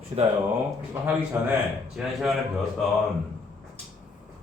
봅시다요. 이거 하기 전에 지난 시간에 배웠던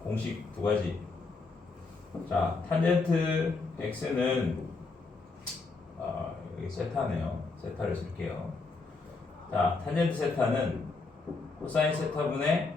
공식 두 가지. 자, 탄젠트 x는 아, 여기 세타네요. 세타를 쓸게요. 자, 탄젠트 세타는 코사인 세타분의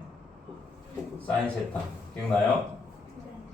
사인 세타. 기억나요?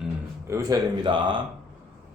음, 외우셔야 됩니다.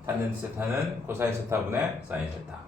탄젠트 세타는 코사인 세타분의 사인 세타.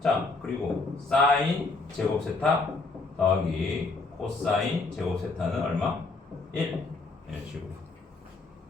자, 그리고 사인 제곱 세타 더하기 코사인 제곱 세타는 얼마? 1. 이런 식으로.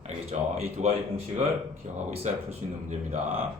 알겠죠? 이 두 가지 공식을 기억하고 있어야 풀 수 있는 문제입니다.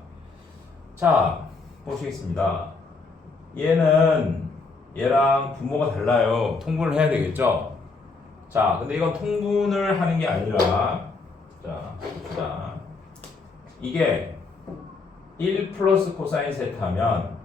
자, 보시겠습니다. 얘는 얘랑 분모가 달라요. 통분을 해야 되겠죠? 자, 근데 이건 통분을 하는 게 아니라 자, 봅시다. 이게 1 플러스 코사인 세타면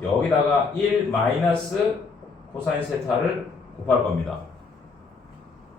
여기다가 1 마이너스 코사인 세타를 곱할 겁니다.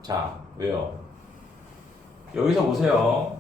자, 왜요? 여기서 보세요.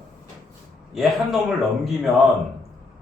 얘 한 놈을 넘기면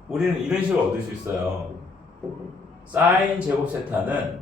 우리는 이런 식으로 얻을 수 있어요. 사인 제곱 세타는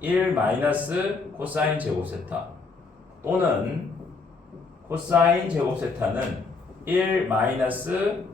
1 마이너스 코사인 제곱 세타 또는 코사인 제곱 세타는 1 마이너스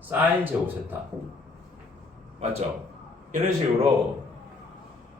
사인 제곱 세타 맞죠? 이런 식으로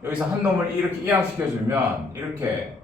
여기서 한 놈을 이렇게 이항시켜 주면 이렇게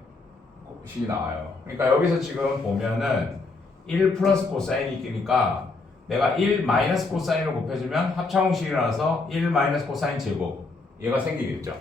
식이 나와요. 그러니까 여기서 지금 보면은 1 플러스 코사인이 있으니까 내가 1 마이너스 코사인을 곱해주면 합차공식이 나와서 1 마이너스 코사인 제곱 얘가 생기겠죠.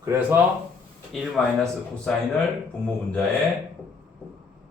그래서 1 마이너스 코사인을 분모 분자에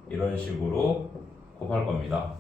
이런 식으로 곱할 겁니다.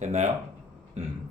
됐나요? 음.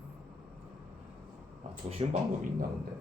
아, 더 쉬운 방법이 있나 근데.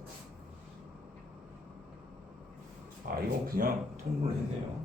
아, 이거 그냥 통분을 했네요.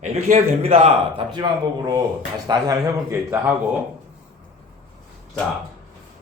네, 이렇게 해도 됩니다. 답지 방법으로 다시 다시 한번 해볼게요. 이따 하고. 자,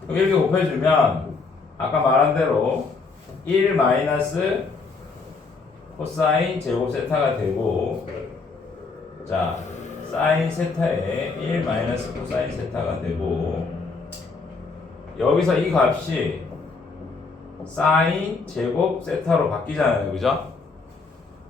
이렇게 곱해주면 아까 말한 대로 1 마이너스 코사인 제곱 세타가 되고 자 사인 세타에 1 마이너스 코사인 세타가 되고 여기서 이 값이 사인 제곱 세타로 바뀌잖아요. 그죠?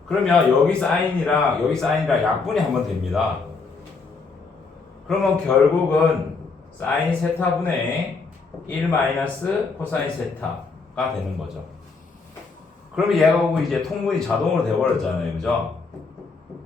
그러면 여기 사인이랑 여기 사인이랑 약분이 한번 됩니다. 그러면 결국은 사인 세타분의 1 마이너스 코사인 세타가 되는 거죠. 그러면 얘가 보고 이제 통분이 자동으로 돼버렸잖아요. 그죠?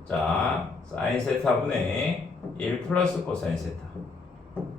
자 사인 세타분의 1 플러스 코사인 세타.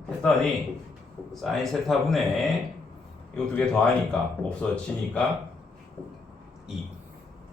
했더니 사인 세타 분의 이거 두 개 더하니까 없어지니까 2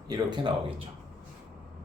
이렇게 나오겠죠.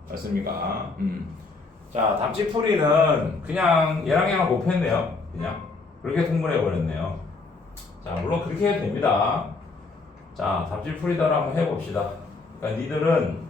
맞습니까? 음. 자 답지풀이는 그냥 얘랑 얘랑 곱했네요. 그냥. 그렇게 통분해 버렸네요. 자 물론 그렇게 해도 됩니다. 자 답지풀이다를 한번 해봅시다. 그러니까 니들은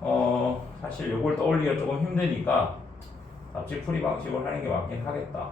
어 사실 요걸 떠올리기가 조금 힘드니까 답지풀이 방식으로 하는 게 맞긴 하겠다.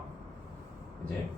그지?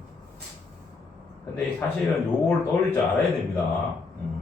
근데 사실은 요걸 떠올릴 줄 알아야 됩니다. 음.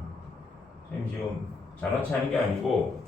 선생님 지금 잘나치 하는 게 아니고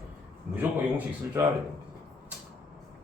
무조건 이 공식 쓸 줄 알아야 됩니다.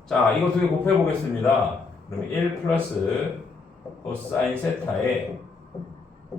자, 이거 두 개 곱해 보겠습니다. 그러면 1 플러스 코사인 세타에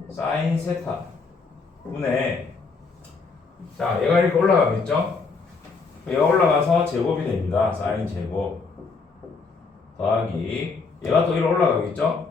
사인 세타 분의 자, 얘가 이렇게 올라가겠죠? 얘가 올라가서 제곱이 됩니다. 사인 제곱 더하기 얘가 또 이렇게 올라가겠죠?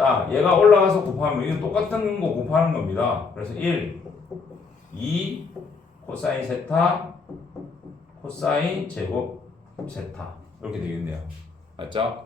자, 얘가 올라가서 곱하면 이건 똑같은 거 곱하는 겁니다. 그래서 1, 2, 코사인 세타, 코사인 제곱 세타 이렇게 되겠네요. 맞죠?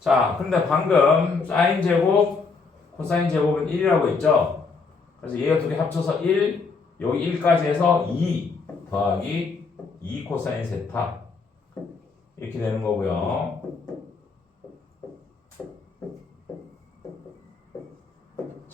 자, 근데 방금 사인 제곱, 코사인 제곱은 1이라고 했죠? 그래서 얘가 두 개 합쳐서 1, 여기 1까지 해서 2 더하기 2 코사인 세타 이렇게 되는 거고요.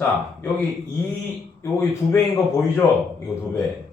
자, 여기 이 여기 두 배인 거 보이죠? 이거 두 배.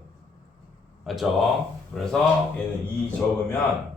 맞죠? 그래서 얘는 2 적으면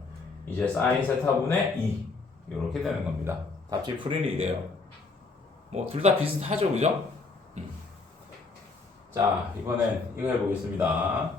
이제 사인 세타분의 2 이렇게 되는 겁니다. 답지 풀이는 이래요. 뭐 둘 다 비슷하죠, 그죠? 음. 자, 이번엔 이거 해보겠습니다.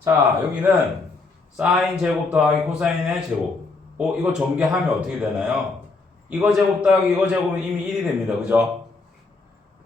자, 여기는 사인 제곱 더하기 코사인의 제곱. 어, 이거 전개하면 어떻게 되나요? 이거 제곱 더하기 이거 제곱은 이미 1이 됩니다, 그죠?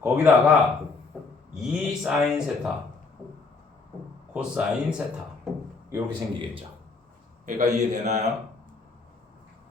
거기다가 2 사인 세타 코사인 세타 이렇게 생기겠죠. 여기까지 이해되나요?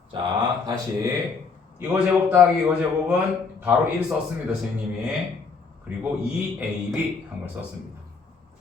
자 다시 이거 제곱 더하기 이거 제곱은 바로 1 썼습니다 선생님이 그리고 2ab 한 걸 썼습니다.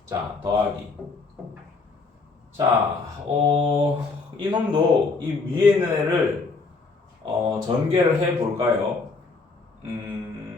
자 더하기 자, 어, 이놈도 이 위에 있는 애를 어, 전개를 해 볼까요? 음,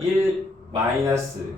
1 마이너스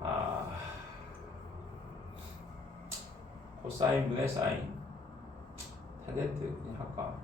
아, 코사인 분의 사인 타젠트 그냥 할까?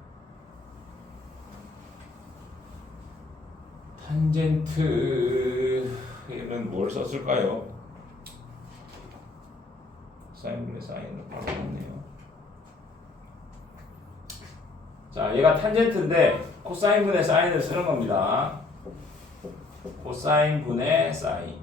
탄젠트에는 뭘 썼을까요? 사인 분의 사인을 바로 넣네요. 자, 얘가 탄젠트인데 코사인 분의 사인을 쓰는 겁니다. 코사인 분의 사인.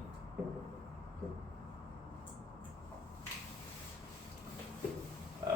아,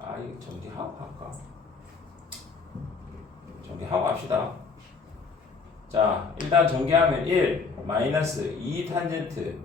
아, 정리하고 할까? 정리하고 합시다. 자, 일단 전개하면 1 마이너스 2 탄젠트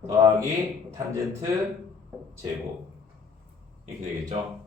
더하기 탄젠트 제곱 이렇게 되겠죠.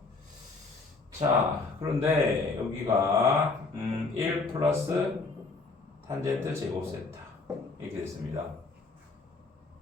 자, 그런데 여기가 음, 1 플러스 탄젠트 제곱 세타 이렇게 됐습니다.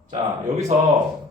자, 여기서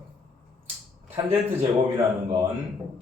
탄젠트 제곱이라는 건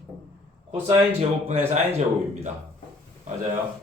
코사인 제곱분의 사인 제곱입니다. 맞아요.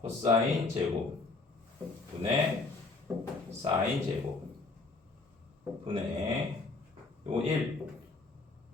코사인 제곱 분의 사인 제곱 분의 요거 1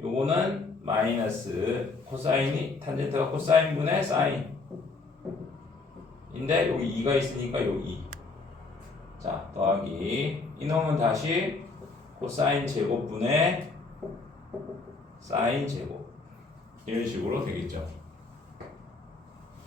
요거는 마이너스 코사인이 탄젠트가 코사인 분의 사인 인데 여기 2가 있으니까 요 2. 자 더하기 이놈은 다시 코사인 제곱분의 사인 제곱 이런 식으로 되겠죠.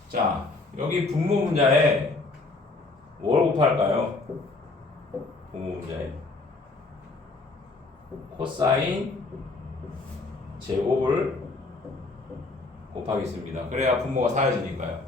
자 여기 분모 문자에 뭘 곱할까요? 분모 문자에 코사인 제곱을 곱하겠습니다. 그래야 분모가 사라지니까요.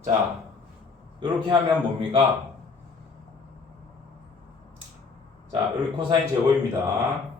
자, 이렇게 하면 뭡니까? 자, 여기 코사인 제곱입니다.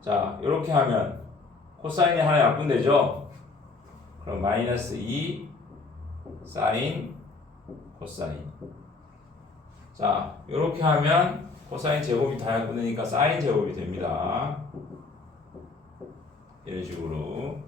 자, 이렇게 하면 코사인이 하나 약분되죠? 그럼 마이너스 2 사인 코사인. 자, 이렇게 하면 코사인 제곱이 다 약분되니까 사인 제곱이 됩니다. 이런 식으로.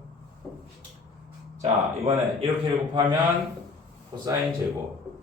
자, 이번에 이렇게 곱하면 코사인 제곱.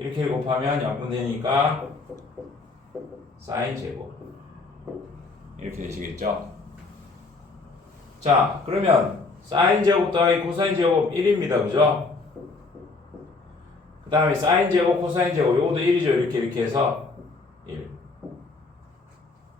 이렇게 곱하면 약분되니까 사인 제곱. 이렇게 되시겠죠? 자, 그러면 사인 제곱 더하기 코사인 제곱 1입니다. 그죠? 그 다음에 사인 제곱, 코사인 제곱, 요것도 1이죠. 이렇게 이렇게 해서 1.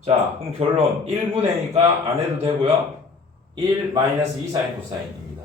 자, 그럼 결론 1분의니까 안 해도 되고요. 1 마이너스 2 사인 코사인입니다.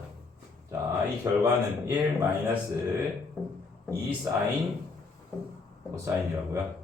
자, 이 결과는 1 마이너스 2 사인 코사인이라고요.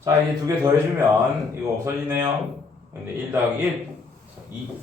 자, 이제 두 개 더해주면 이거 없어지네요. 근데 1 더하기 1, 2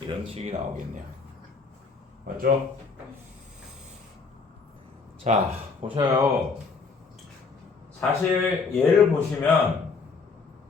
이런 식이 나오겠네요. 맞죠? 자, 보셔요. 사실 얘를 보시면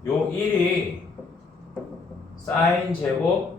요 1이 사인 제곱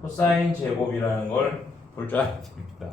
코사인 제곱이라는 걸 볼 줄 알아야 됩니다.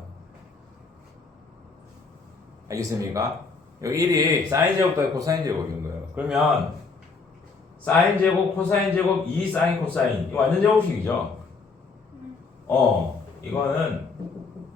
알겠습니까? 여기 1이 사인 제곱 더하기 코사인 제곱인 거예요. 그러면 사인 제곱 코사인 제곱 2 사인 코사인 이거 완전 제곱식이죠? 어 이거는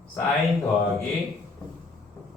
사인 더하기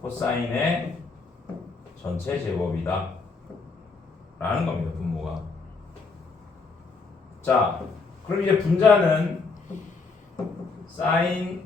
코사인의 전체 제곱이다 라는 겁니다 분모가 자 그럼 이제 분자는 사인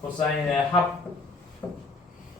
코사인의 합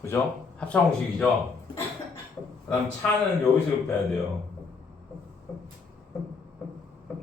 그죠? 합창공식이죠? 그 다음 차는 여기서 빼야 돼요.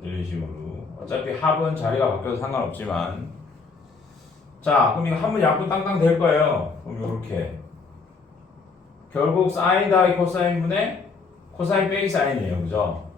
이런 식으로. 어차피 합은 자리가 바뀌어도 상관없지만. 자 그럼 이거 한번 약분 땅땅 될 거예요. 그럼 이렇게. 결국 사인 더하기 코사인 분의 코사인 빼기 사인이에요. 그죠?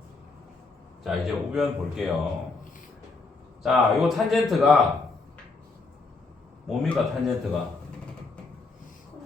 자 이제 우변 볼게요. 자 이거 탄젠트가 뭡니까 탄젠트가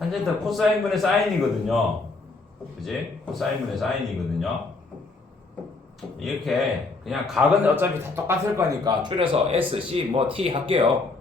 탄젠트 코사인분의 사인이거든요. 그지? 코사인분의 사인이거든요. 이렇게 그냥 각은 어차피 다 똑같을 거니까 줄여서 S, C, 뭐 T 할게요.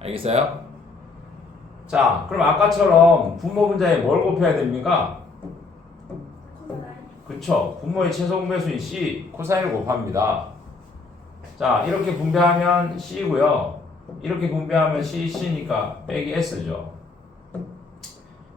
알겠어요? 자, 그럼 아까처럼 분모 분자에 뭘 곱해야 됩니까? 그쵸. 분모의 최소 공배수인 C, 코사인을 곱합니다. 자, 이렇게 분배하면 C고요. 이렇게 분배하면 C, C니까 빼기 S죠.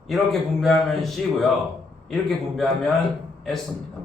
이렇게 분배하면 C고요. 이렇게 분배하면 S입니다.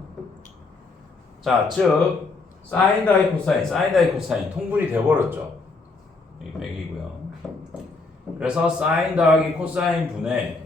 자, 즉 사인 더하기 코사인, 사인 더하기 코사인 통분이 되어버렸죠. 여기 빼기고요. 그래서 사인 더하기 코사인 분의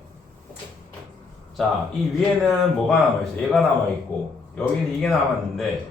자, 이 위에는 뭐가 남아있어? 얘가 남아있고, 여기는 이게 남았는데,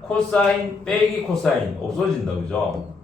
코사인 빼기 코사인 없어진다, 그죠?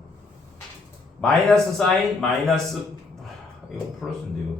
마이너스 사인, 마이너스, 아, 이거 플러스인데, 이거?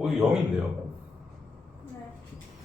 오, 이거 0인데요. 네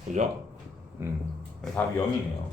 그죠? 음, 답이 0이네요.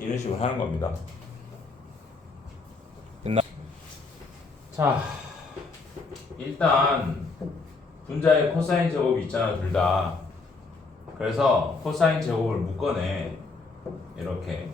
이런 식으로 하는 겁니다. 됐나? 자, 일단 분자의 코사인 제곱이 있잖아, 둘 다. 그래서 코사인 제곱을 묶어내. 이렇게.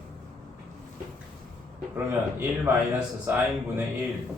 그러면 1 마이너스 사인분의 1,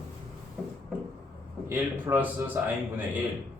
1 플러스 사인분의 1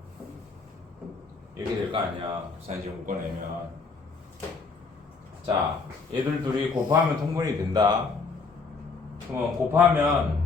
이렇게 될 거 아니야. 코사인 제곱 묶어내면. 자, 얘들 둘이 곱하면 통분이 된다. 그러면 곱하면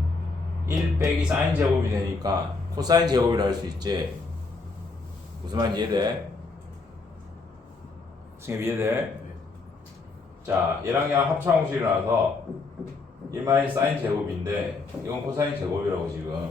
1 빼기 사인 제곱이 되니까 코사인 제곱이라 할 수 있지. 무슨 말인지 이해돼? 승엽 이해돼? 자, 얘랑 얘랑 합차 공식이 나와서 1 마이너스 사인 제곱인데 이건 코사인 제곱이라고 지금.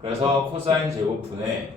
그래서 코사인 제곱분에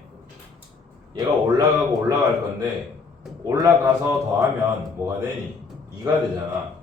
얘가 올라가고 올라갈 건데 올라가서 더하면 뭐가 되니? 2가 되잖아.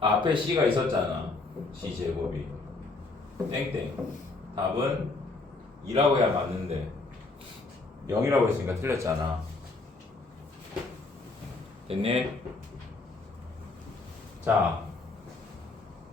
앞에 C가 있었잖아. C 제곱이. 땡땡. 답은 2라고 해야 맞는데 0이라고 했으니까 틀렸잖아. 됐니? 자,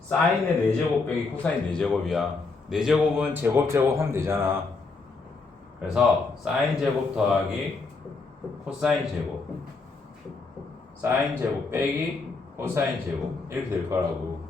사인의 4제곱 빼기 코사인 4제곱이야. 4제곱은 제곱 제곱 하면 되잖아. 그래서 사인 제곱 더하기 코사인 제곱 사인 제곱 빼기 코사인 제곱 이렇게 될 거라고.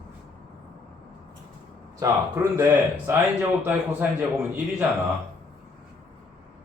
자 그런데 사인 제곱 더하기 코사인 제곱은 1이잖아.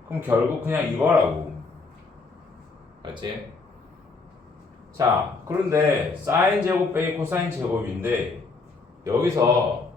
그럼 결국 그냥 이거라고. 맞지? 자 그런데 사인 제곱 빼기 코사인 제곱인데 여기서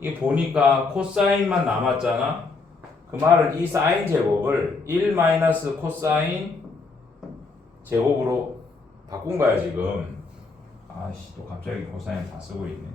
이 보니까 코사인만 남았잖아 그 말은 이 사인 제곱을 1 마이너스 코사인 제곱으로 바꾼 거야 지금. 아씨 또 갑자기 코사인 다 쓰고 있네.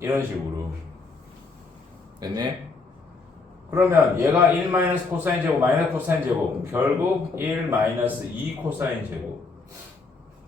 이런 식으로. 됐네? 그러면 얘가 1 마이너스 코사인 제곱 마이너스 코사인 제곱. 결국 1 마이너스 2 코사인 제곱.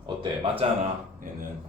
어때? 맞잖아 얘는.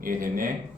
이해됐네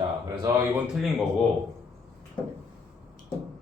자, 그래서 이건 틀린 거고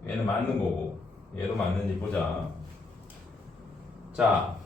얘는 맞는 거고 얘도 맞는지 보자. 자,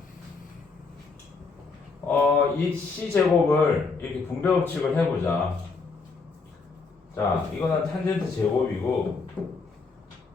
어, 이 C 제곱을 이렇게 분배 법칙을 해보자. 자, 이거는 탄젠트 제곱이고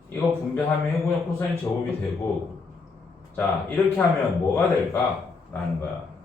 이거 분배하면 해구형 코사인 제곱이 되고 자, 이렇게 하면 뭐가 될까? 라는 거야.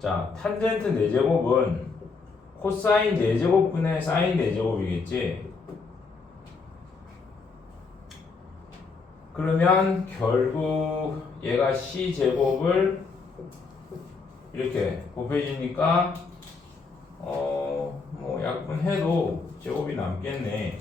자, 탄젠트 4제곱은 코사인 4제곱분의 사인 4제곱이겠지? 그러면 결국 얘가 C제곱을 이렇게 곱해지니까 어, 뭐 약분해도 제곱이 남겠네.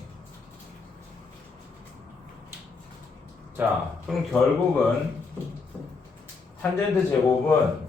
자, 그럼 결국은 탄젠트 제곱은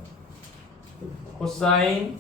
코사인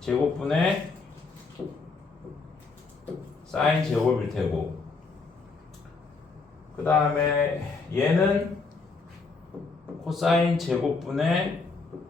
제곱분의 사인 제곱일 테고. 그 다음에 얘는 코사인 제곱분의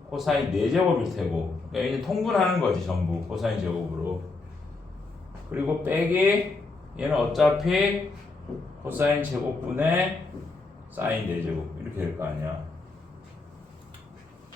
코사인 4제곱일 테고. 그러니까 이제 통분하는 거지 전부. 코사인 제곱으로. 그리고 빼기 얘는 어차피 코사인 제곱분의 사인 4제곱. 이렇게 될 거 아니야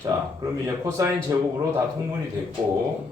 자, 그럼 이제 코사인 제곱으로 다 통분이 됐고,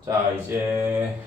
자, 이제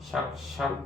샥, 샥,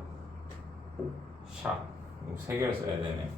샥. 이거 세 개를 써야 되네.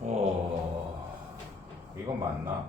오, 이건 맞나?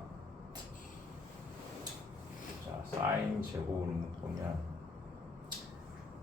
자, 사인 제곱으로 보면.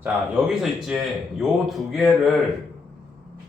자, 여기서 이제 요두 개를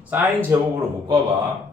사인 제곱으로 묶어봐.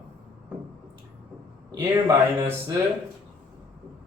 1 마이너스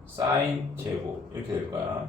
사인 제곱 이렇게 될 거야.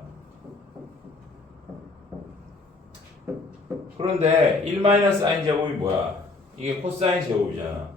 그런데 1 마이너스 사인 제곱이 뭐야? 이게 코사인 제곱이잖아.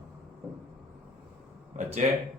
맞지?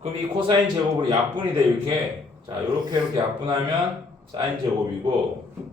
그럼 이 코사인 제곱으로 약분이 돼 이렇게. 자, 이렇게 이렇게 약분하면 사인 제곱이고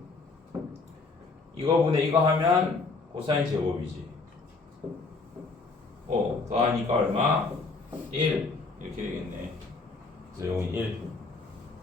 이거 분의 이거 하면 코사인 제곱이지. 어, 더하니까 얼마? 1 이렇게 되겠네. 그래서 이건 1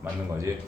맞는 거지.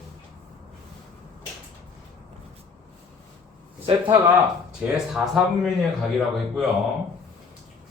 세타가 제 4사분면의 각이라고 했고요.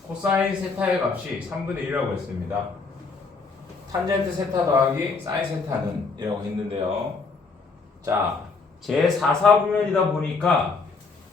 코사인 세타의 값이 3분의 1이라고 했습니다. 탄젠트 세타 더하기 사인 세타는 이라고 했는데요. 자, 제 4사분면이다 보니까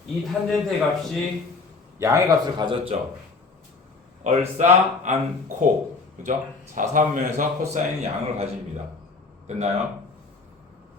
이 탄젠트의 값이 양의 값을 가졌죠. 얼싸 안 코 그죠? 4사분면에서 코사인이 양을 가집니다. 됐나요?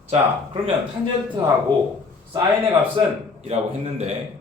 자, 그러면 탄젠트하고 사인의 값은 이라고 했는데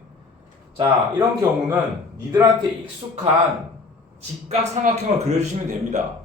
자, 이런 경우는 니들한테 익숙한 직각삼각형을 그려주시면 됩니다.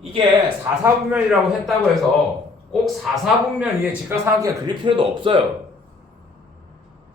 이게 4사분면이라고 했다고 해서 꼭 4사분면 위에 직각삼각형을 그릴 필요도 없어요.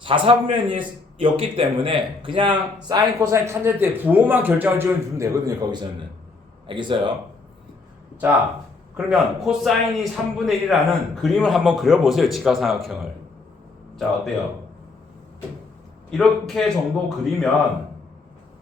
4사분면이었기 때문에 그냥 사인, 코사인, 탄젠트의 부호만 결정을 지어주면 되거든요. 거기서는. 알겠어요? 자, 그러면 코사인이 3분의 1이라는 그림을 한번 그려보세요. 직각삼각형을. 자, 어때요? 이렇게 정도 그리면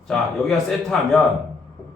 자, 여기가 세타면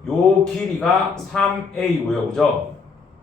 요 길이가 3a고요. 그죠?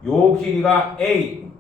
요 길이가 a.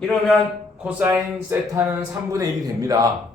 이러면 코사인 세타는 3분의 1이 됩니다.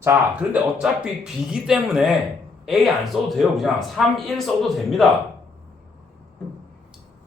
자, 그런데 어차피 b기 때문에 a 안 써도 돼요. 그냥 3, 1 써도 됩니다.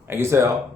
알겠어요?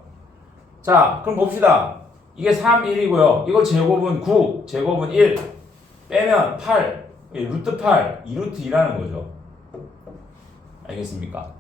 자, 그럼 봅시다. 이게 3, 1이고요. 이거 제곱은 9, 제곱은 1. 빼면 8, 예, 루트 8, 2루트 2라는 거죠. 알겠습니까?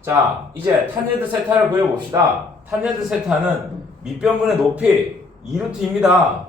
자, 이제 탄젠트 세타를 그려봅시다. 탄젠트 세타는 밑변분의 높이 2루트입니다.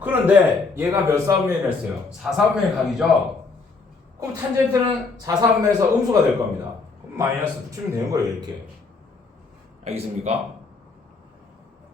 그런데 얘가 몇 사분면이었어요? 4사분면의 각이죠? 그럼 탄젠트는 4사분면에서 음수가 될 겁니다. 그럼 마이너스 붙이면 되는 거예요, 이렇게. 알겠습니까?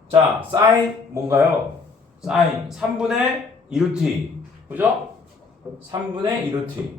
자, 사인 뭔가요? 사인 3분의 2루트 그죠? 3분의 2루트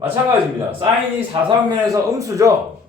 마찬가지입니다. 사인이 4사분면에서 음수죠?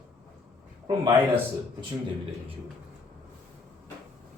그럼 마이너스 붙이면 됩니다. 이런 식으로.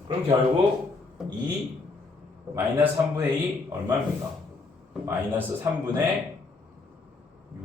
그럼 결국 2 마이너스 3분의 2 얼마입니까? 마이너스 3분의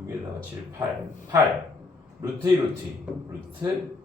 6에다가 7, 8 8 루트 2 루트 2 루트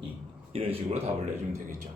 2 이런 식으로 답을 내주면 되겠죠.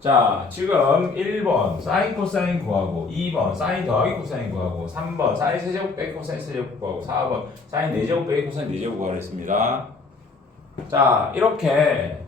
자, 지금 1번 사인 코사인 구하고 2번 사인 더하기 코사인 구하고 3번 사인 세제곱 빼기 코사인 세제곱 구하고 4번 사인 4제곱 빼기 코사인 4제곱 구하려 했습니다. 자, 이렇게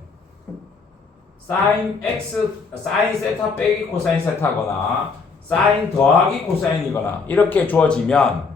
사인 x 사인 세타 빼기 코사인 세타거나 사인 더하기 코사인이거나 이렇게 주어지면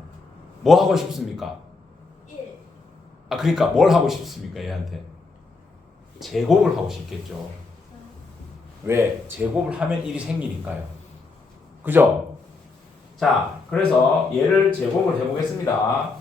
뭐 하고 싶습니까? 1. 아 그러니까 뭘 하고 싶습니까 얘한테? 제곱을 하고 싶겠죠. 왜? 제곱을 하면 1이 생기니까요. 그죠? 자, 그래서 얘를 제곱을 해보겠습니다.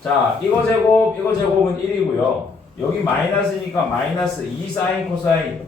자, 이거 제곱, 이거 제곱은 1이고요. 여기 마이너스니까 마이너스 2 사인 코사인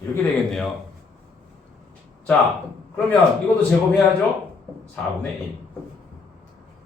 이렇게 되겠네요. 자, 그러면 이것도 제곱해야죠? 4분의 1.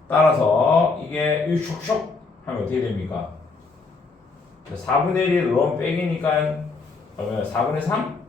따라서 이게 이 슉슉 하면 어떻게 됩니까? 4분의 1이 롬 빼기니까 그러면 4분의 3?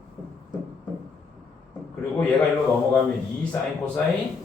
그리고 얘가 이로 넘어가면 2 사인 코사인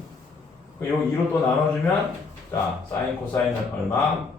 그 요 2로 또 나눠주면 자 사인 코사인은 얼마?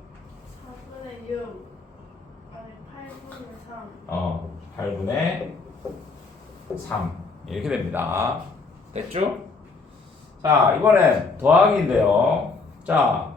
4분의 6. 아니 8분의 3. 어 8분의 3 이렇게 됩니다. 됐죠? 자 이번엔 더하기인데요. 자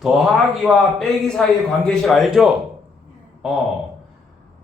더하기와 빼기 사이의 관계식 알죠? 어.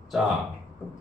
자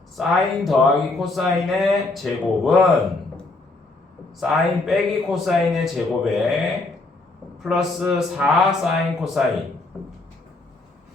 사인 더하기 코사인의 제곱은 사인 빼기 코사인의 제곱에 플러스 4 사인 코사인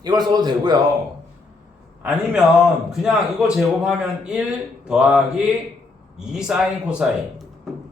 이걸 써도 되고요. 아니면 그냥 이거 제곱하면 1 더하기 2 사인 코사인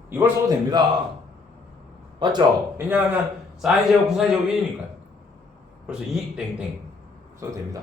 이걸 써도 됩니다. 맞죠? 왜냐하면 사인 제곱 코사인 제곱 1이니까요. 그래서 2 땡땡 써도 됩니다.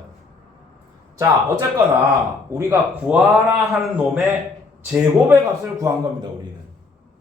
자 어쨌거나 우리가 구하라 하는 놈의 제곱의 값을 구한 겁니다. 우리는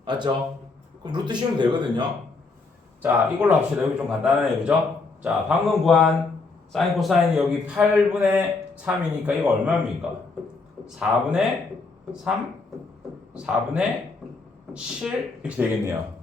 맞죠? 그럼 루트 씌우면 되거든요. 자 이걸로 합시다. 여기 좀 간단하네요, 그죠? 자 방금 구한 사인 코사인이 여기 8분의 3이니까 이거 얼마입니까? 4분의 3, 4분의 7 이렇게 되겠네요.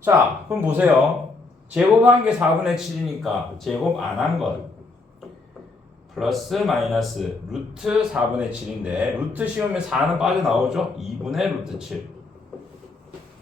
자, 그럼 보세요. 제곱한 게 4분의 7이니까 제곱 안한건 플러스 마이너스 루트 4분의 7인데 루트 씌우면 4는 빠져나오죠? 2분의 루트 7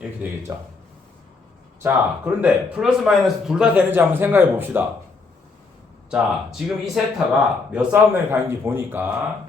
이렇게 되겠죠. 자, 그런데 플러스 마이너스 둘 다 되는지 한번 생각해 봅시다. 자, 지금 이 세타가 몇 사분면의 각인지 보니까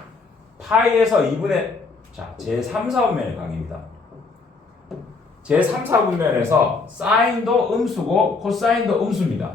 파이에서 2분의 자, 제 3, 4분면의 각입니다. 제 3, 4분면에서 사인도 음수고 코사인도 음수입니다.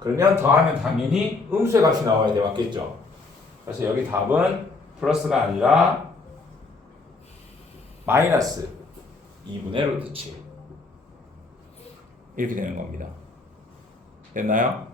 그러면 더하면 당연히 음수의 값이 나와야 돼 맞겠죠? 그래서 여기 답은 플러스가 아니라 마이너스 2분의 루트 7 이렇게 되는 겁니다. 됐나요?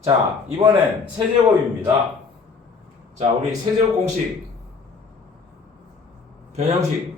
자, 이번엔 세제곱입니다. 자, 우리 세제곱 공식 변형식이죠.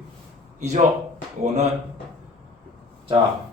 이거는 자,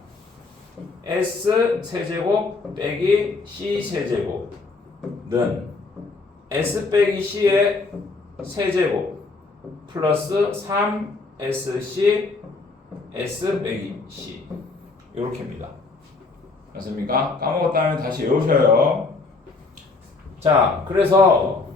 s 세제곱 빼기 c 세제곱는 s 빼기 c의 세제곱 플러스 3sc s 빼기 c 이렇게입니다. 맞습니까? 까먹었다면 다시 외우셔요. 자, 그래서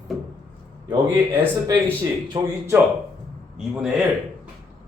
여기 S 빼기 C 저기 있죠? 2분의 1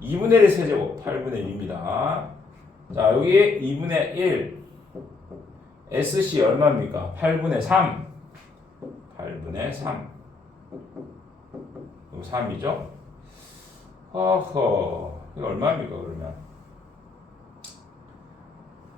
2분의 1의 세제곱 8분의 1입니다. 자, 여기 2분의 1 SC 얼마입니까? 8분의 3 8분의 3 이거 3이죠? 허허 이거 얼마입니까 그러면?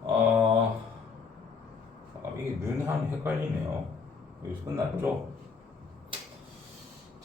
어... 아, 이게 는하면 헷갈리네요. 여기서 끝났죠?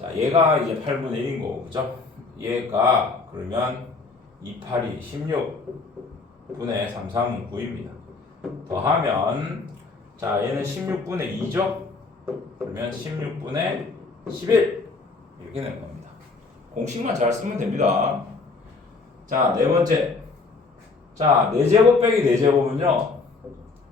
자, 얘가 이제 8분의 1인 거고, 그죠? 얘가 그러면 2, 8이 16분의 3, 3은 9입니다. 더하면, 자, 얘는 16분의 2죠? 그러면 16분의 11 이렇게 되는 겁니다. 공식만 잘 쓰면 됩니다. 자, 네 번째. 자, 4제곱 빼기 4제곱은요.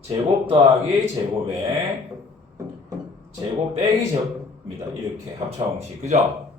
제곱 더하기 제곱에 제곱 빼기 제곱 입니다. 이렇게 합차 공식. 그죠?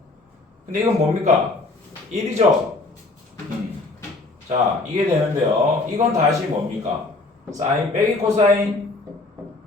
근데 이건 뭡니까? 1이죠? 음. 자, 이게 되는데요. 이건 다시 뭡니까? 사인 빼기 코사인,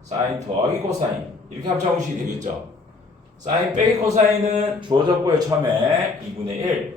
사인 더하기 코사인. 이렇게 합차 공식이 되겠죠? 사인 빼기 코사인은 주어졌고요. 처음에 2분의 1.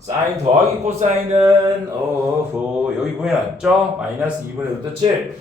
사인 더하기 코사인은 어허 여기 구해놨죠? 마이너스 2분의 루트 7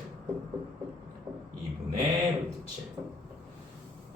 2분의 루트 7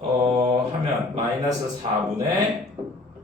어, 하면 마이너스 4분의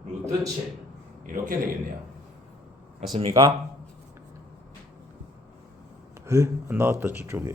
루트 7 이렇게 되겠네요 맞습니까? 에? 안 나왔다 저쪽에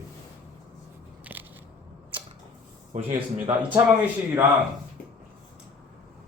보시겠습니다 2차 방정식이랑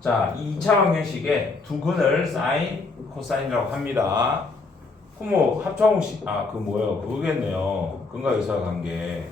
자, 이 2차 방정식에 두 근을 사인, 코사인이라고 합니다. 그럼 뭐 합차공식 아, 그 뭐예요? 그거겠네요. 근과 의사 관계.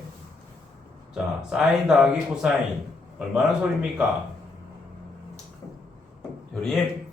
자, 사인 더하기 코사인 얼마나 소리입니까? 효림.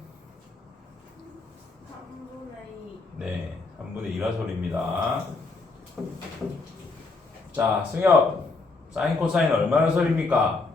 3분의 2 네, 3분의 2라 소리입니다. 자, 승엽. 사인 코사인 얼마나 소리입니까?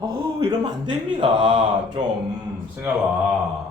어우 이러면 안 됩니다. 좀 승엽아.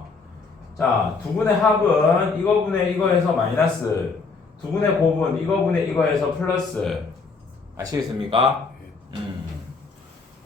자, 두 분의 합은 이거 분의 이거에서 마이너스 두 분의 곱은 이거분의 이거에서 플러스 아시겠습니까? 음.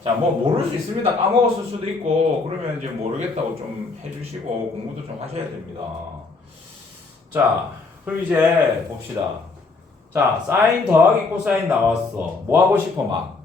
자, 뭐 모를 수 있습니다. 까먹었을 수도 있고 그러면 이제 모르겠다고 좀 해주시고 공부도 좀 하셔야 됩니다. 자, 그럼 이제 봅시다. 자, 사인 더하기 코사인 나왔어. 뭐 하고 싶어 막?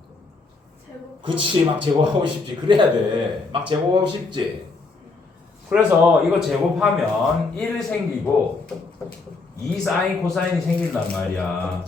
제곱. 그치, 막 제곱하고 싶지. 그래야 돼. 막 제곱하고 싶지. 그래서 이거 제곱하면 1 생기고 2 사인 코사인이 생긴단 말이야.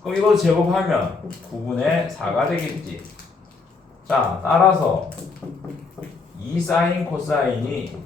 그럼 이거 제곱하면 9분의 4가 되겠지. 자, 따라서 2 사인 코사인이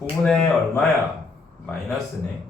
9분의 얼마야? 마이너스네.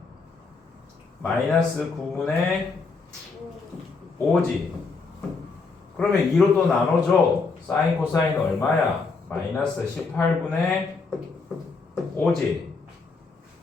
마이너스 9분의 5지. 그러면 2로 또 나눠줘. 사인 코사인 얼마야? 마이너스 18분의 5지.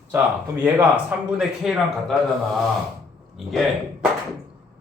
자, 그럼 얘가 3분의 k랑 같다잖아. 이게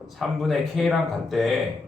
3분의 k랑 같대.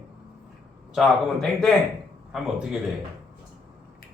자, 그러면 땡땡 하면 어떻게 돼?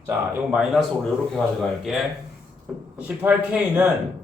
자, 이거 마이너스로 이렇게 가져갈게. 18k는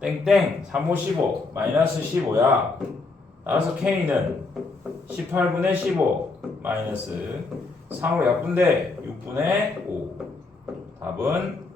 땡땡 3, 5, 15 마이너스 15야. 따라서 k는 18분의 15 마이너스 3으로 약분돼 6분의 5 답은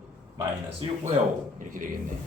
마이너스 6분의 5 이렇게 되겠네